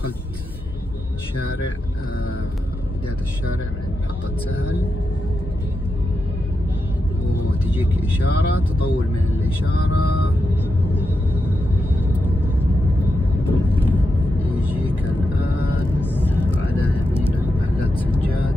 دخلت الشارع آه، بداية الشارع من محطة سهل. وتجيك إشارة تطول من الإشارة. يجيك الآن على يمينك محلات سجاد.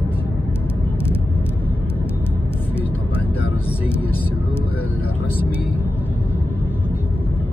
في طبعا دار الزي السعو الرسمي.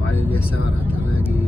وعلى اليسار هتلاقي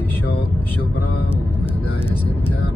شبرا وهدايا سنتر.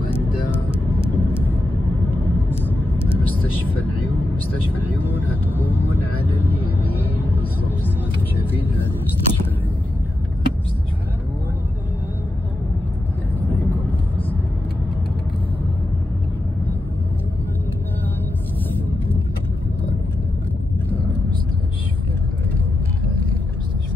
وعنده مستشفى العيون. مستشفى العيون هتكون على اليمين.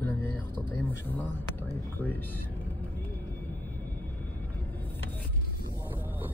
كلهم جايين مقتطعين ما شاء الله. طيب كويس.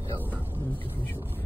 يلا ممكن نشوف.